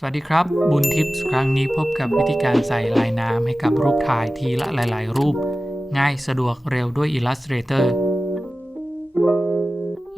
สวัสดีครับ บุญทิปส์ครั้งนี้พบกับวิธีการใส่ลายน้ำให้กับรูปถ่ายทีละหลาย ๆ รูป ง่ายสะดวกเร็วด้วย Illustrator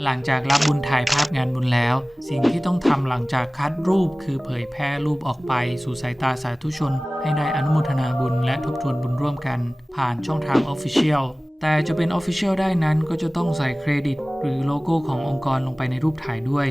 หลังจากรับบุญถ่ายภาพงานบุญแล้ว สิ่งที่ต้องทำหลังจากคัดรูปคือเผยแพร่รูปออกไปสู่สายตาสาธุชน ให้ได้อนุโมทนาบุญและทบทวนบุญร่วมกัน ผ่านช่องทาง Official แต่จะเป็น Official ได้นั้นก็จะต้องใส่เครดิต หรือโลโก้ขององค์กรลงไปในรูปถ่ายด้วย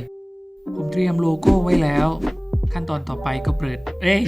ผมเตรียมโลโก้ไว้แล้ว ขั้นตอนต่อไปก็เปิด เอ้ย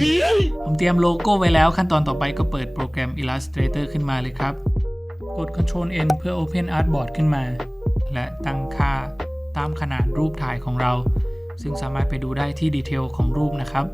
ผมเตรียมโลโก้ไว้แล้ว ขั้นตอนต่อไปก็เปิดโปรแกรม Illustrator ขึ้นมาเลยครับ กด Ctrl N เพื่อ Open Artboard ขึ้นมา และตั้งค่าตามขนาดรูปถ่ายของเรา ซึ่งสามารถไปดูได้ที่ดีเทลของรูปนะครับ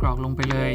กรอกลงไปเลย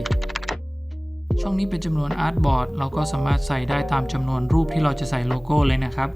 ช่องนี้เป็นจำนวน Artboard เราก็สามารถใส่ได้ตามจำนวนรูปที่เราจะใส่โลโก้เลยนะครับ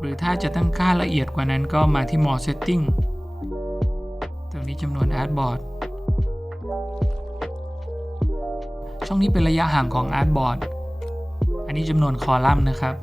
หรือถ้าจะตั้งค่าละเอียดกว่านั้นก็มาที่ More Setting ตรงนี้จำนวน Artboard ช่องนี้เป็นระยะห่างของ Artboard อันนี้จำนวนคอลัมน์นะครับ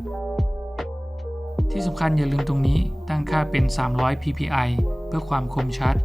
ที่สำคัญอย่าลืมตรงนี้ตั้งค่าเป็น 300 ppi เพื่อความคมชัด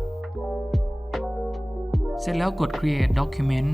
เสร็จแล้วกด create document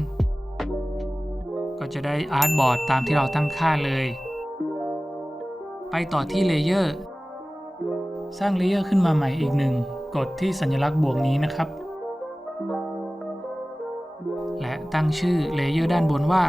ก็จะได้ Artboard ตามที่เราตั้งค่าเลย ไปต่อที่ Layer สร้างเลเยอร์ขึ้นมาใหม่อีกหนึ่ง กดที่สัญลักษณ์บวกนี้นะครับ ตั้งชื่อเลเยอร์ด้านบนว่า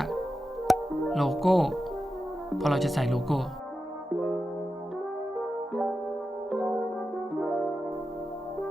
โลโก้พอเราจะใส่โลโก้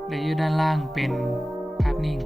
เลเยอร์ด้านล่างเป็นภาพนิ่ง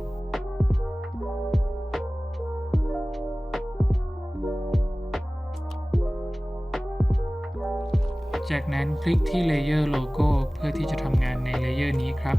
จากนั้นคลิกที่ Layer Logo เพื่อที่จะทำงานในเลเยอร์นี้ครับ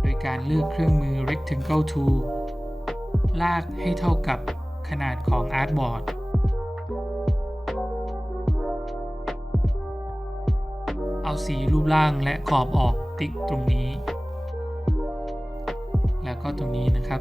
โดยการเลือกเครื่องมือ Rectangle Tool ลากให้เท่ากับขนาดของ Artboard เอาสีรูปร่างและขอบออกติ๊กตรงนี้ แล้วก็ตรงนี้นะครับ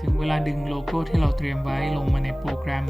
ถึงเวลาดึงโลโก้ที่เราเตรียมไว้ลงมาในโปรแกรม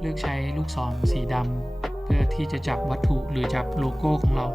เลือกใช้ลูกศรสีดำ เพื่อที่จะจับวัตถุหรือจับโลโก้ของเรา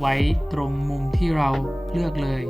ไว้ตรงมุมที่เราเลือกเลย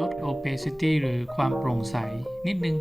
ลด opacity หรือความโปร่งใสนิดนึง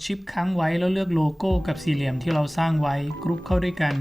ดชิปค้างไว้แล้วเลือกโลโก้กับสี่เหลี่ยมที่เราสร้างไว้กรุ๊ปเข้าด้วยกัน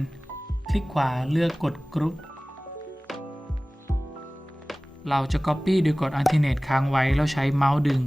คลิกขวาเลือกกดกรุ๊ปเราจะ Copy โดยกด Alternate ค้างไว้แล้วใช้เมาส์ดึง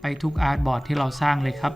ไปทุกอาร์ตบอร์ดที่เราสร้างเลยครับ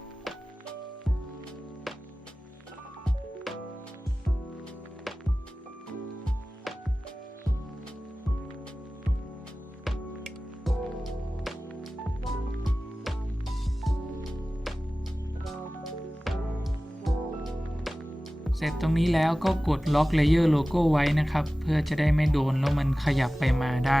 เสร็จตรงนี้แล้วก็กดล็อก Layer Logo ไว้นะครับ เพื่อจะได้ไม่โดนแล้วมันขยับไปมาได้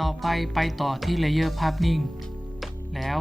ต่อไปไปต่อที่ Layer ภาพนิ่ง แล้ว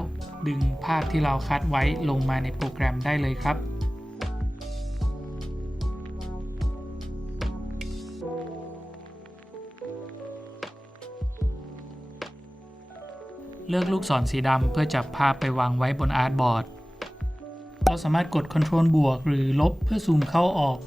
ดึงภาพที่เราคัดไว้ลงมาในโปรแกรมได้เลยครับเลือกลูกศรสีดำเพื่อจับภาพไปวางไว้บนอาร์ตบอร์ด เราสามารถกด Ctrl บวก หรือลบเพื่อซูมเข้าออก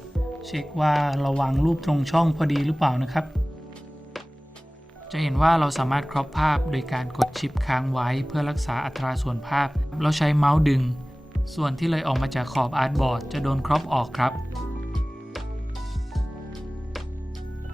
เช็คว่าเราวางรูปตรงช่องพอดีหรือเปล่านะครับ จะเห็นว่าเราสามารถครอปภาพโดยการกดชิปค้างไว้เพื่อรักษาอัตราส่วนภาพ เราใช้เมาส์ดึง ส่วนที่เลยออกมาจากขอบอาร์ตบอร์ดจะโดนครอปออกครับ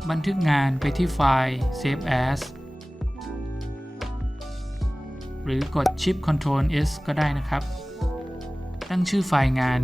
บันทึกงานไปที่ไฟล์ Save As หรือกดชิป Ctrl S ก็ได้นะครับ ตั้งชื่อไฟล์งาน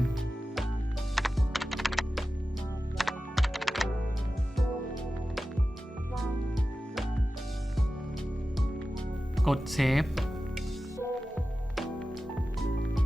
กด Save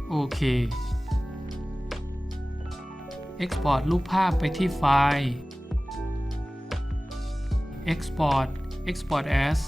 โอเค Export รูปภาพไปที่ไฟล์ Export Export as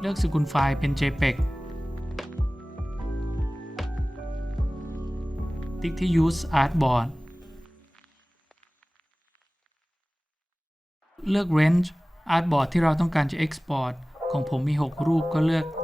เลือกสกุลไฟล์เป็น JPEG ติ๊กที่ Use Artboard เลือก Range Artboard ที่เราต้องการจะ Export ของผมมี 6 รูปก็เลือก 1-6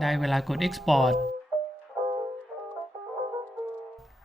ได้เวลากด Export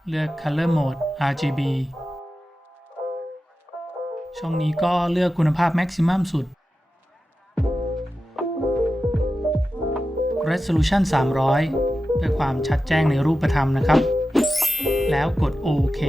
เลือก Color Mode RGB ช่องนี้ก็เลือกคุณภาพ Maximum สุด Resolution 300 เพื่อความชัดแจ้งในรูปธรรมนะครับ แล้วกดโอเค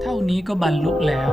เท่านี้ก็บรรลุแล้ว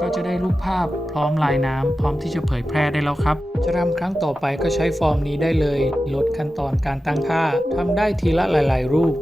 ก็จะได้รูปภาพพร้อมลายน้ำพร้อมที่จะเผยแพร่ได้แล้วครับ จะทำครั้งต่อไปก็ใช้ฟอร์มนี้ได้เลย ลดขั้นตอนการตั้งค่าทำได้ทีละหลาย ๆ รูป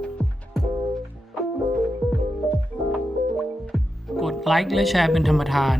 ไลค์และแชร์เป็นธรรมทาน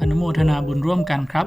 อนุโมทนาบุญร่วมกันครับ